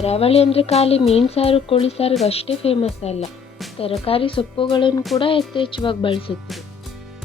ಕರಾವಳಿ ಅಂದರೆ ಖಾಲಿ ಮೀನು ಸಾರು, ಕೋಳಿ ಸಾರಿಗೆ ಅಷ್ಟೇ ಫೇಮಸ್ ಅಲ್ಲ. ತರಕಾರಿ ಸೊಪ್ಪುಗಳನ್ನು ಕೂಡ ಯಥೇಚ್ಛವಾಗಿ ಬಳಸುತ್ತೆ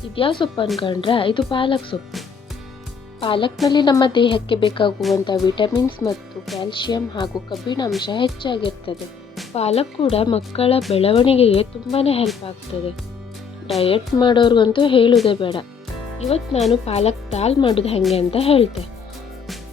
ಇದ್ಯಾವ ಸೊಪ್ಪು ಅನ್ಕೊಂಡ್ರೆ ಇದು ಪಾಲಕ್ ಸೊಪ್ಪು. ಪಾಲಕ್ನಲ್ಲಿ ನಮ್ಮ ದೇಹಕ್ಕೆ ಬೇಕಾಗುವಂಥ ವಿಟಮಿನ್ಸ್ ಮತ್ತು ಕ್ಯಾಲ್ಶಿಯಂ ಹಾಗೂ ಕಬ್ಬಿಣಾಂಶ ಹೆಚ್ಚಾಗಿರ್ತದೆ. ಪಾಲಕ್ ಕೂಡ ಮಕ್ಕಳ ಬೆಳವಣಿಗೆಗೆ ತುಂಬಾ ಹೆಲ್ಪ್ ಆಗ್ತದೆ. ಡಯಟ್ ಮಾಡೋರ್ಗಂತೂ ಹೇಳೋದೇ ಬೇಡ. ಇವತ್ತು ನಾನು ಪಾಲಕ್ ದಾಲ್ ಮಾಡೋದು ಹೇಗೆ ಅಂತ ಹೇಳ್ತೆ.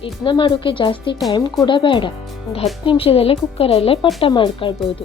ಇದನ್ನ ಮಾಡೋಕ್ಕೆ ಜಾಸ್ತಿ ಟೈಮ್ ಕೂಡ ಬೇಡ. ಒಂದು ಹತ್ತು ನಿಮಿಷದಲ್ಲೇ ಕುಕ್ಕರಲ್ಲೇ ಪಟ್ಟ ಮಾಡ್ಕೊಳ್ಬೋದು.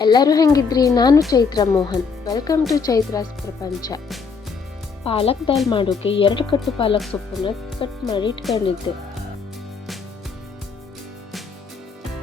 ಎಲ್ಲರೂ ಹೆಂಗಿದ್ರಿ? ನಾನು ಚೈತ್ರ ಮೋಹನ್. ವೆಲ್ಕಮ್ ಟು ಚೈತ್ರಾಸ್ ಪ್ರಪಂಚ. ಪಾಲಕ್ ದಾಲ್ ಮಾಡೋಕೆ ಎರಡು ಕಟ್ಟು ಪಾಲಕ್ ಸೊಪ್ಪನ್ನ ಕಟ್ ಮಾಡಿ ಇಟ್ಕೊಂಡಿದ್ದೆ.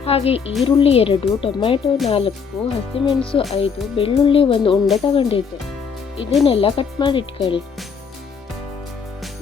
ಹಾಗೆ ಈರುಳ್ಳಿ ಎರಡು, ಟೊಮ್ಯಾಟೊ ನಾಲ್ಕು, ಹಸಿಮೆಣಸು ಐದು, ಬೆಳ್ಳುಳ್ಳಿ ಒಂದು ಉಂಡೆ ತಗೊಂಡಿದ್ದೆ. ಇದನ್ನೆಲ್ಲ ಕಟ್ ಮಾಡಿ ಇಟ್ಕೊಳ್ಳಿ.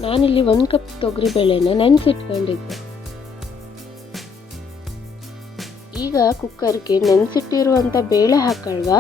ನಾನಿಲ್ಲಿ ಒಂದು ಕಪ್ ತೊಗರಿ ಬೇಳೆನ ನೆನೆಸಿಟ್ಕೊಂಡಿದ್ದೆ. ಈಗ ಕುಕ್ಕರ್ಗೆ ನೆನೆಸಿಟ್ಟಿರುವಂಥ ಬೇಳೆ ಹಾಕಲ್ವಾ?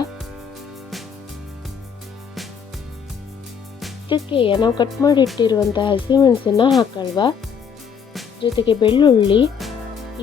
ಇದಕ್ಕೆ ನಾವು ಕಟ್ ಮಾಡಿ ಇಟ್ಟಿರುವಂಥ ಹಸಿಮೆಣಸನ್ನ ಹಾಕಲ್ವಾ? ಜೊತೆಗೆ ಬೆಳ್ಳುಳ್ಳಿ,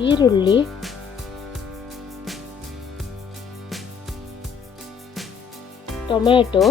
ಈರುಳ್ಳಿ, ಟೊಮ್ಯಾಟೊ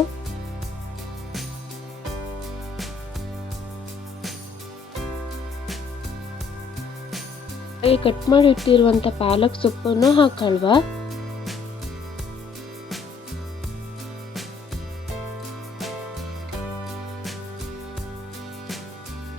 ಹಾಗೆ ಕಟ್ ಮಾಡಿ ಇಟ್ಟಿರುವಂಥ ಪಾಲಕ್ ಸೊಪ್ಪನ್ನು ಹಾಕಲ್ವಾ?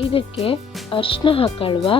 ಇದಕ್ಕೆ ಅರ್ಶಿನ ಹಾಕಲ್ವಾ?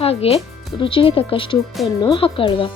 ಹಾಗೆ ರುಚಿಗೆ ತಕ್ಕಷ್ಟು ಉಪ್ಪನ್ನು ಹಾಕಲ್ವಾ?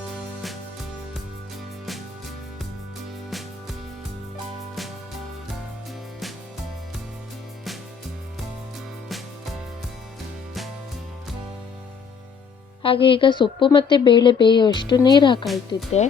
ಹಾಗೆ ಈಗ ಸೊಪ್ಪು ಮತ್ತು ಬೇಳೆ ಬೇಯುವಷ್ಟು ನೀರು ಹಾಕೊಳ್ತಿದ್ದೆ.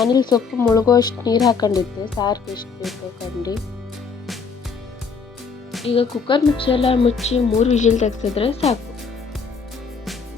ಆನಿಲ್ ಸೊಪ್ಪು ಮುಳುಗುವಷ್ಟು ನೀರು ಹಾಕೊಂಡಿದ್ದೆ. ಸಾರಿಗೆ ಎಷ್ಟು ಬೇಕು ಕಂಡು. ಈಗ ಕುಕ್ಕರ್ ಮುಚ್ಚೆಲ್ಲ ಮುಚ್ಚಿ ಮೂರು ವಿಜಿಲ್ ತೆಗ್ಸಿದ್ರೆ ಸಾಕು.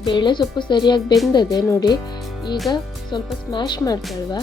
ಬೇಳೆ ಸೊಪ್ಪು ಸರಿಯಾಗಿ ಬೆಂದದೆ ನೋಡಿ ಈಗ ಸ್ವಲ್ಪ ಸ್ಮ್ಯಾಶ್ ಮಾಡ್ತಲ್ವಾ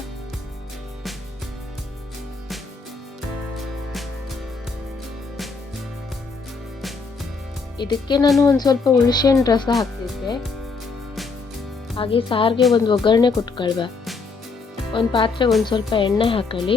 ಇದಕ್ಕೆ ನಾನು ಒಂದು ಸ್ವಲ್ಪ ಹುಣಸೆಹಣ್ಣು ರಸ ಹಾಕ್ತಿದ್ದೆ. ಹಾಗೆ ಸಾರಿಗೆ ಒಂದು ಒಗ್ಗರಣೆ ಕೊಟ್ಕೊಳ್ವಾ. ಒಂದು ಪಾತ್ರೆ ಒಂದು ಸ್ವಲ್ಪ ಎಣ್ಣೆ ಹಾಕಲಿ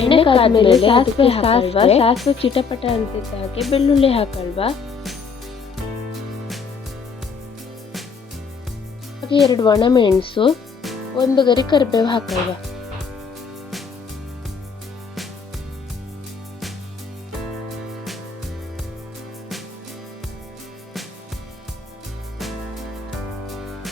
ಎಣ್ಣೆ ಕಾದ್ಮೇಲೆ ಸಾಸಿವೆ ಹಾಕಲ್ವಾ ಸಾಸಿವೆ ಚಿಟಪಟ ಅಂತಿದ್ದ ಹಾಗೆ ಬೆಳ್ಳುಳ್ಳಿ ಹಾಕಲ್ವಾ ಹಾಗೆ ಎರಡು ಒಣಮೆಣಸು ಒಂದು ಗರಿ ಕರಿಬೇವು ಹಾಕಲ್ವಾ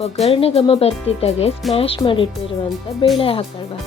ಒಗ್ಗರಣೆ ಗಮ ಬರ್ತಿದ್ದಾಗೆ ಸ್ಮ್ಯಾಶ್ ಮಾಡಿಟ್ಟಿರುವಂಥ ಬೇಳೆ ಹಾಕಲ್ವಾ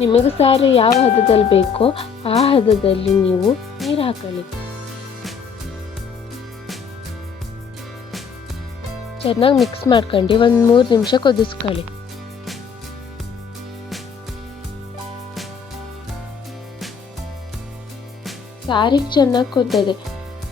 ನಿಮಗೆ ಸಾರು ಯಾವ ಹದದಲ್ಲಿ ಬೇಕೋ ಆ ಹದದಲ್ಲಿ ನೀವು ನೀರು ಹಾಕೊಳ್ಳಿ ಚೆನ್ನಾಗಿ ಮಿಕ್ಸ್ ಮಾಡ್ಕೊಂಡು ಒಂದು ಮೂರು ನಿಮಿಷ ಕುದಿಸ್ಕೊಳ್ಳಿ. ಸಾರಿಗೆ ಚೆನ್ನಾಗಿ ಕುದ್ದದೆ.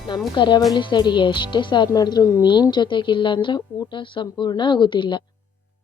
ನಮ್ಮ ಕರಾವಳಿ ಸೈಡಿಗೆ ಎಷ್ಟೇ ಸಾರು ಮಾಡಿದ್ರು ಮೀನು ಜೊತೆಗಿಲ್ಲ ಅಂದ್ರೆ ಊಟ ಸಂಪೂರ್ಣ ಆಗೋದಿಲ್ಲ.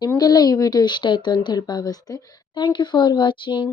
ನಿಮಗೆಲ್ಲ ಈ ವಿಡಿಯೋ ಇಷ್ಟ ಆಯಿತು ಅಂತ ಹೇಳಿ ಭಾವಿಸ್ತೆ ಥ್ಯಾಂಕ್ ಯು ಫಾರ್ ವಾಚಿಂಗ್